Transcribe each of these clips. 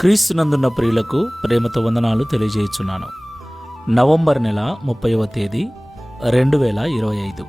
క్రీస్తునందున్న ప్రియులకు ప్రేమతో వందనాలు తెలియజేయుచున్నాను. నవంబర్ నెల ముప్పైవ తేదీ రెండు వేల ఇరవై ఐదు.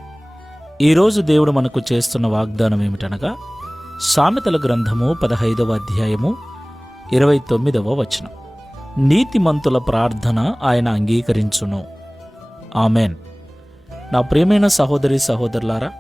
ఈరోజు దేవుడు మనకు చేస్తున్న వాగ్దానం ఏమిటనగా సామెతల గ్రంథము పదహైదవ అధ్యాయము ఇరవై తొమ్మిదవ వచనం. నీతిమంతుల ప్రార్థన ఆయన అంగీకరించును. ఆమెన్. నా ప్రియమైన సహోదరి సహోదరులారా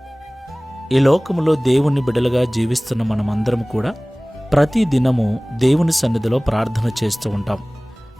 ఈ లోకములో దేవుని బిడలుగా జీవిస్తున్న మనమందరం కూడా ప్రతి దినము దేవుని సన్నిధిలో ప్రార్థన చేస్తూ ఉంటాం.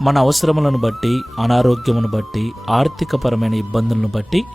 మన అవసరములను బట్టి అనారోగ్యమును బట్టి ఆర్థికపరమైన ఇబ్బందులను బట్టి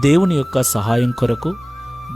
దేవుని యొక్క సహాయం కొరకు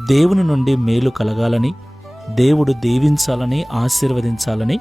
దేవుని నుండి మేలు కలగాలని దేవుడు దీవించాలని ఆశీర్వదించాలని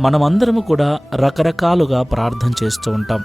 మనమందరము కూడా రకరకాలుగా ప్రార్థన చేస్తూ ఉంటాం.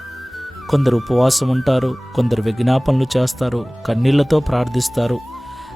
కొందరు ఉపవాసం ఉంటారు కొందరు విజ్ఞాపనలు చేస్తారు కన్నీళ్ళతో ప్రార్థిస్తారు.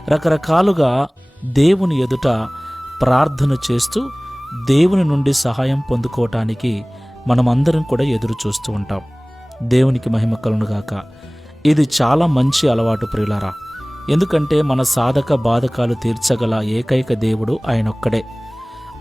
రకరకాలుగా దేవుని ఎదుట ప్రార్థన చేస్తూ దేవుని నుండి సహాయం పొందుకోవటానికి మనమందరం కూడా ఎదురు చూస్తూ ఉంటాం. దేవునికి మహిమ కలునుగాక ఇది చాలా మంచి అలవాటు ప్రియులారా. ఎందుకంటే మన సాధక బాధకాలు తీర్చగల ఏకైక దేవుడు ఆయన ఒక్కడే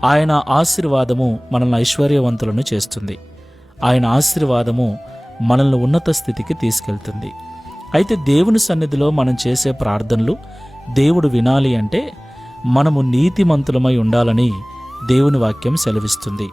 ఆయన ఆశీర్వాదము మనల్ని ఐశ్వర్యవంతులను చేస్తుంది. ఆయన ఆశీర్వాదము మనల్ని ఉన్నత స్థితికి తీసుకెళ్తుంది. అయితే దేవుని సన్నిధిలో మనం చేసే ప్రార్థనలు దేవుడు వినాలి అంటే మనము నీతిమంతులమై ఉండాలని దేవుని వాక్యం సెలవిస్తుంది.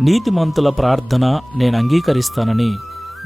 నీతిమంతుల ప్రార్థన నేను అంగీకరిస్తానని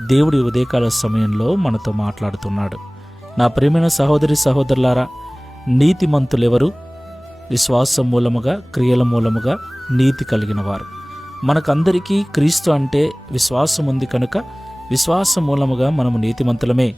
దేవుడి ఉదయకాల సమయంలో మనతో మాట్లాడుతున్నాడు. నా ప్రియమైన సహోదరి సహోదరులారా నీతిమంతులెవరు? విశ్వాసం మూలముగా క్రియల మూలముగా నీతి కలిగిన వారు మనకందరికీ క్రీస్తు అంటే విశ్వాసం ఉంది కనుక విశ్వాసం మూలముగా మనము నీతిమంతులమే.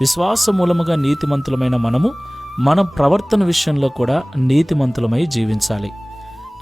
విశ్వాసం మూలముగా నీతిమంతులమైన మనము మన ప్రవర్తన విషయంలో కూడా నీతిమంతులమై జీవించాలి.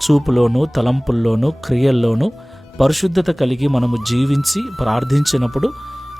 చూపులోను తలంపుల్లోనూ క్రియల్లోనూ పరిశుద్ధత కలిగి మనము జీవించి ప్రార్థించినప్పుడు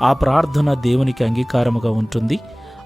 ఆ ప్రార్థన దేవునికి అంగీకారముగా ఉంటుంది.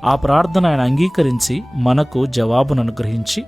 ఆ ప్రార్థన ఆయన అంగీకరించి మనకు జవాబును అనుగ్రహించి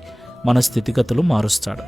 మన స్థితిగతులు మారుస్తాడు.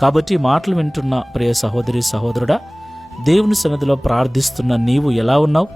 కాబట్టి మాటలు వింటున్న ప్రియ సహోదరి సహోదరుడా దేవుని సన్నిధిలో ప్రార్థిస్తున్న నీవు ఎలా ఉన్నావు?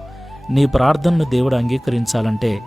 నీ ప్రార్థనను దేవుడు అంగీకరించాలంటే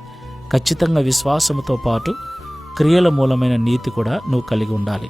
ఖచ్చితంగా విశ్వాసముతో పాటు క్రియల మూలమైన నీతి కూడా నువ్వు కలిగి ఉండాలి.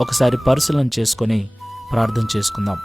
ఒకసారి పరిశీలన చేసుకొని ప్రార్థన చేసుకుందాం.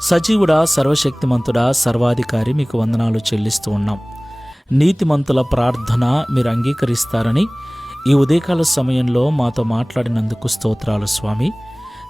సజీవుడా సర్వశక్తిమంతుడా సర్వాధికారి మీకు వందనాలు చెల్లిస్తూ ఉన్నాం. నీతిమంతుల ప్రార్థన మీరు అంగీకరిస్తారని ఈ ఉదయకాల సమయంలో మాతో మాట్లాడినందుకు స్తోత్రాలు స్వామి.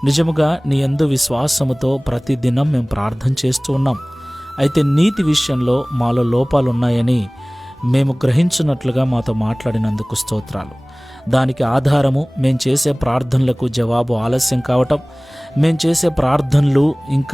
నిజముగా నీ యందు విశ్వాసముతో ప్రతిదినం మేము ప్రార్థన చేస్తూ ఉన్నాం. అయితే నీతి విషయంలో మాలో లోపాలు ఉన్నాయని మేము గ్రహించున్నట్లుగా మాతో మాట్లాడినందుకు స్తోత్రాలు. దానికి ఆధారము మేము చేసే ప్రార్థనలకు జవాబు ఆలస్యం కావటం. మేము చేసే ప్రార్థనలు ఇంకా